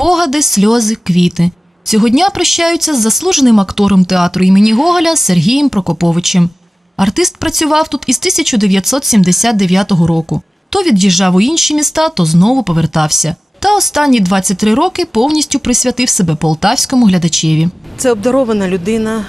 Спогади, сльози, квіти. Цього дня прощаються з заслуженим актором театру імені Гоголя Сергієм Прокоповичем. Артист працював тут із 1979 року. То від'їжджав у інші міста, то знову повертався. Та останні 23 роки повністю присвятив себе полтавському глядачеві. Це обдарована людина,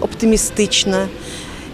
оптимістична.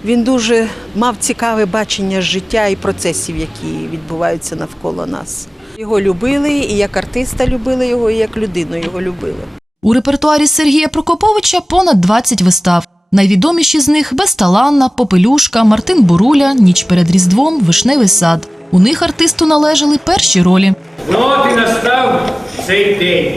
Він дуже мав цікаве бачення життя і процесів, які відбуваються навколо нас. Його любили, і як артиста любили його, і як людину його любили. У репертуарі Сергія Прокоповича понад 20 вистав. Найвідоміші з них Безталанна, Попелюшка, Мартин Буруля, Ніч перед Різдвом, Вишневий сад. У них артисту належали перші ролі. Ну от і настав цей день.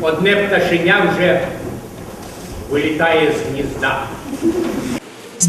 Одне пташеня вже вилітає з гнізда.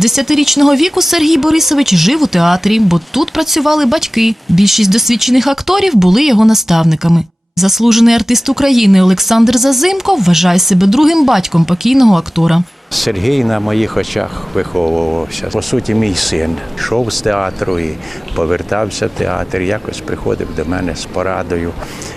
Десятирічного віку Сергій Борисович жив у театрі, бо тут працювали батьки. Більшість досвідчених акторів були його наставниками. Заслужений артист України Олександр Зазимко вважає себе другим батьком покійного актора. Сергій на моїх очах виховувався. По суті, мій син йшов з театру і повертався в театр. Якось приходив до мене з порадою,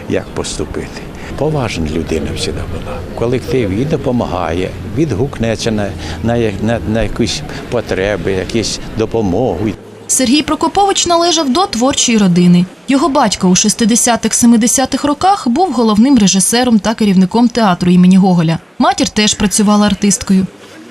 як поступити. Поважна людина завжди була. В колективі і допомагає, відгукнеться на, на, на, на якісь потреби, якісь допомогу. Сергій Прокопович належав до творчої родини. Його батько у 60-70-х роках був головним режисером та керівником театру імені Гоголя. Матір теж працювала артисткою.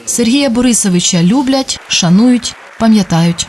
Сергія Борисовича люблять, шанують, пам'ятають.